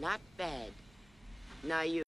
Not bad. Now you...